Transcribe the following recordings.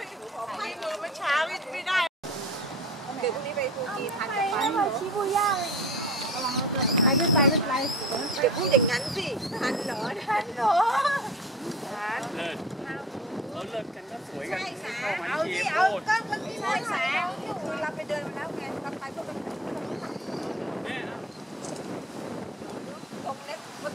ได้แล้วเนาะไม่มือเมื่อเช้าไม่ได้เดี๋ยวพรุ่งนี้ไปฟูจีทันจะไปมาชี้บุย่าเลยไปไม่ไปไม่ไปเดี๋ยวพูดอย่างนั้นสิทันเหรอทันเหรอ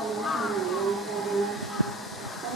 ま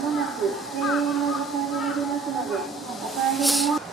もなく閉園の時間が戻りますので、お帰りの前